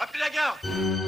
Appelez la garde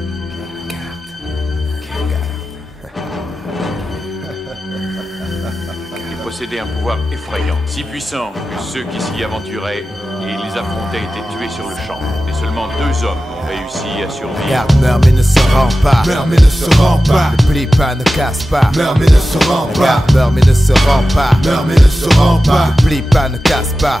possédait un pouvoir effrayant, si puissant que ceux qui s'y aventuraient et les affrontaient étaient tués sur le champ. Et seulement deux hommes ont réussi à survivre. Garde meurt mais ne se rend pas. Meurs mais ne se rend pas. Ne plie pas, ne casse pas. Meurs mais ne se rend pas. Garde meurt mais ne se rend pas. Meurs mais ne se rend pas. Ne plie pas, ne casse pas.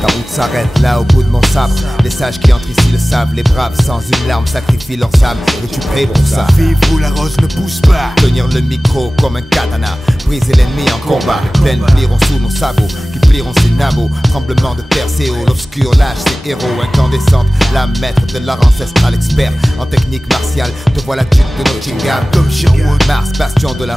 Ta route s'arrête là au bout de mon sabre. Les sages qui entrent ici le savent. Les braves sans une larme sacrifient leurs âmes. Es-tu prêt pour ça? Vivre où la rose ne pousse pas. Tenir le micro comme un katana. Briser l'ennemi en combat. Les plaines plieront sous nos sabots. Qui plieront ses nabots. Tremblement de terre, c'est. L'obscur lâche ses héros. Incandescente. La maître de l'art ancestral expert en technique martiale. Te voilà duc de Nottingham. Comme Sherwood. Mars, bastion de la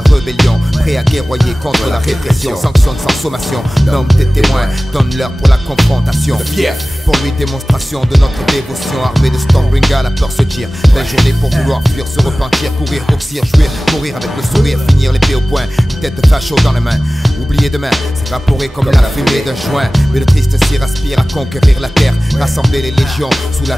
rébellion, prêt à guerroyer contre la répression. Sanctionne sans sommation, nomme tes témoins, donne-leur pour la confrontation. Fief. Pour lui, démonstration de notre dévotion. Armée de Stormbringer, la peur se tire. La journée pour vouloir fuir, se repentir, courir, oxyre, jouir, courir avec le sourire, finir l'épée au poing, une tête de facho dans les mains. Oublier demain, s'évaporer comme la fumée d'un joint. Mais le triste s'y aspire à conquérir la terre, rassembler les légions sous la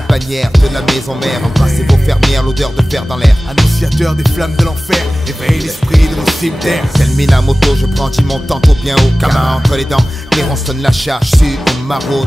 bannière de la maison mère. Embrasser vos fermières, l'odeur de fer dans l'air. Annonciateur des flammes de l'enfer. Éveille l'esprit de nos cimetières. Tel Minamoto, je brandis mon tantôt bien haut, camin entre les dents. Clairon sonne la charge sur au maraud.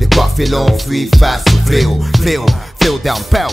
Les coiffés longs fuient face au fléau. Fléau,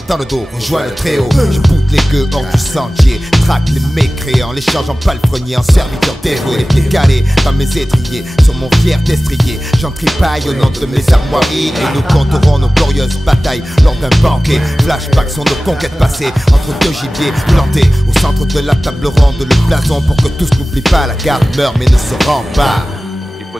dans le dos, rejoins le tréau. Je boute les gueux hors du sentier, traque les mécréants, les charge en palefrenier, en serviteur dévoué. Les pieds calés dans mes étriers, sur mon fier destrier. J'en tripaille au nom de mes armoiries. Et nous compterons nos glorieuses batailles lors d'un banquet. Flashback sont nos conquêtes passées entre deux gibiers plantés au centre de la table ronde. Le blason pour que tous n'oublient pas. La garde meurt mais ne se rend pas.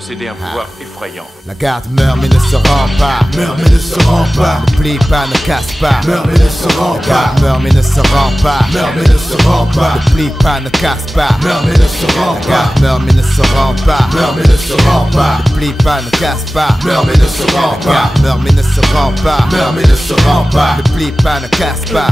Il possédait un pouvoir effrayant. La garde meurt mais ne se rend pas. Meurs mais ne se rend pas. Ne plie pas, ne casse pas. Meurs mais ne se rend La pas. garde meurt mais ne se rend pas. Meurs mais ne se rend pas. Ne plie pas, ne casse pas. Meurs mais ne se rend La pas. garde meurt mais ne se rend pas. Meurs mais ne se rend pas. Ne plie pas, ne casse pas. Meurs mais ne se rend pas. meurt mais ne se rend pas. Meurs mais ne se rend pas. Ne plie pas, ne casse pas.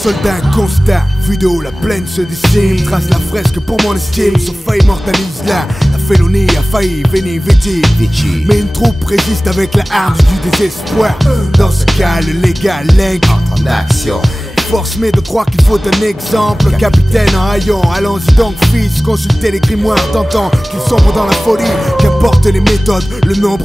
Soldat constat, vue de haut, la plaine se dessine Trace la fresque pour mon estime, sauf faille immortalise là La félonie a failli, viti Vici. Mais une troupe résiste avec la arme du désespoir. Dans ce cas, le légal link En action. Force mais de croire qu'il faut un exemple. Capitaine en haillons, allons-y donc fils. Consultez les grimoires d'antan Qu'ils sombrent dans la folie. Qu'importe les méthodes, le nombre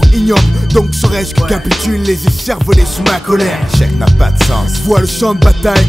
ignoble. Donc serait-ce que capitule les écervelés sous ma colère? L'échec n'a pas de sens. Vois le champ de bataille,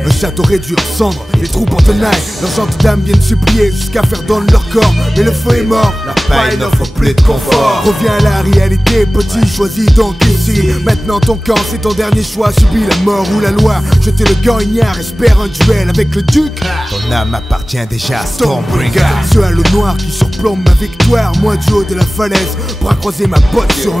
un château réduit en cendres, les troupes en tenaille, leurs gentes dames viennent supplier jusqu'à faire de leur corps, mais le feu est mort, la paille n'offre plus de confort. Reviens à la réalité, petit, choisis donc ici. Maintenant ton camp, c'est ton dernier choix, subis la mort ou la loi. Jeter le gant ignare, espère un duel avec le duc. Ton âme appartient déjà à Stormbringer. Ce halo noir qui surplombe ma victoire, moi du haut de la falaise, bras croisés ma botte sur un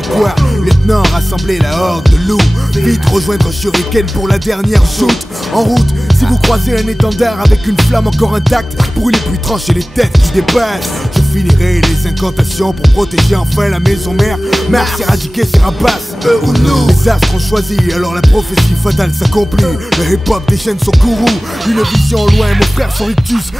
toit. Lieutenant, rassembler la horde de loups, vite rejoindre Shuriken pour la dernière shoot. En route, si vous croisez un étendard avec une flamme encore intacte, brûlez puis tranchez les têtes qui dépassent. Finirai les incantations pour protéger enfin la maison mère. Mars éradiquer ses rapaces, eux ou nous. Les astres ont choisi, alors la prophétie fatale s'accomplit. Le hip-hop déchaîne son courroux, une vision loin, mon frère son rictus.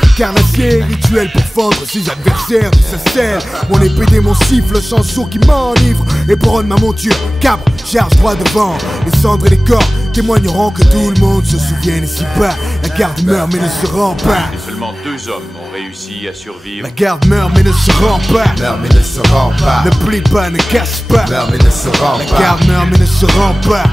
Carnassier, rituel pour fendre ses adversaires de sa selle. Mon épée démon siffle, chant sourd qui m'enivre. Et pour ma monture, cabre, charge droit devant. Les cendres et les corps témoigneront que tout le monde se souvienne ici bas. La garde meurt mais ne se rend pas. Et seulement deux hommes ont réussi à survivre. La garde meurt mais ne se rend pas. Meurt mais ne se rend pas. Ne plie pas, ne casse pas. Meurt mais ne se rend La pas. garde meurt mais ne se rend pas.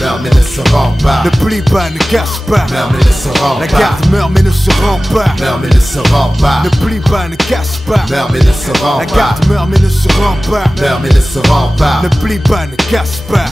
Meurt mais ne se rend pas. Ne plie pas, ne casse pas. Meurt mais ne se rend La pas. garde meurt mais ne se rend pas. Meurt mais ne se rend pas. Ne plie pas, ne casse pas. Meurt mais ne se rend La pas. garde meurt mais ne se rend pas. Meurt mais ne se rend pas. Ne plie pas, ne casse pas.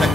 La